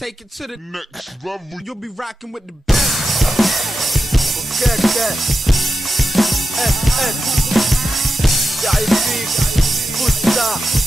take it to the Next level. You'll be rocking with the best. Ok, ok. Eh, eh. Terrifique. Fousta. Tiens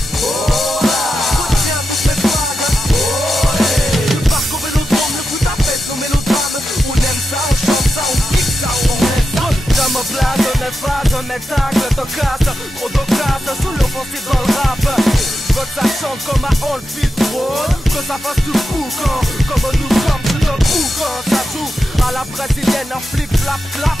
on est tacle, t'occasse. Trop d'occases, sous l'offensive dans le rap. Que ça chante comme on le fit roll. Que ça fasse tout le boucan. Comme nous comme tout un boucan. Ça joue à la brésilienne, un flip, flap, clap,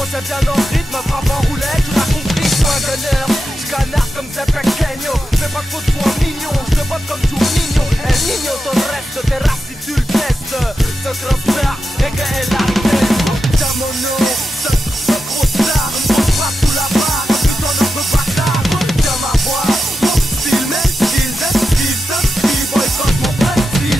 Crochet bien en rythme, frappe en roulette, tu l'as compris, point d'honneur. Je canarde comme Zé Pequeño. Fais pas de faute, sois mignon. Je te vote comme tout mignon. El niño, ton reste, tes races si tu le testes. Ce transfert, et que elle arrive. Tiens mon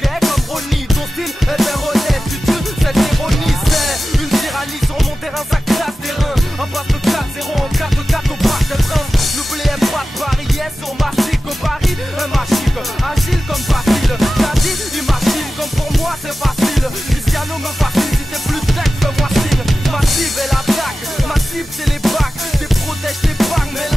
bugger comme Ronnie. Ton style est honnête, tu tues, c'est l'ironie. C'est une tyrannie sur mon terrain, ça classe des reins. Un passe de 4-0 en 4-4 au parc des trains. N'oubliez pas de parier sur ma chic au Paris. Un machique, agile comme facile. T'as dit, imagine comme pour moi c'est facile. Cristiano me fascine,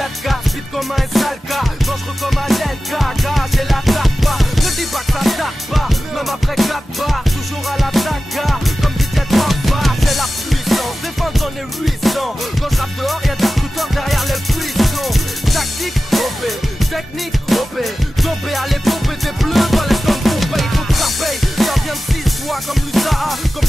7K, speed comme un salka, dangereux comme un LKK, j'ai la tape pas, ne dis pas que ça tape pas, même après 4 bars, toujours à la taka, comme DJ Papa, c'est la puissance, défense j'en ai 800, quand je rappe dehors, y'a des scooters derrière les buissons, tactique, OP, technique, OP, tomber à l'épopée des bleus dans les temps pour il faut que ça paye, vient de 6 mois comme l'USAA, comme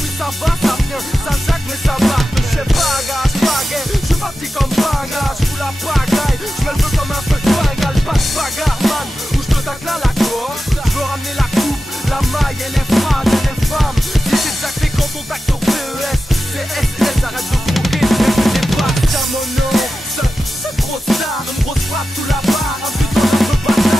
l'USABA, ça vient, ça jacque mais ça va.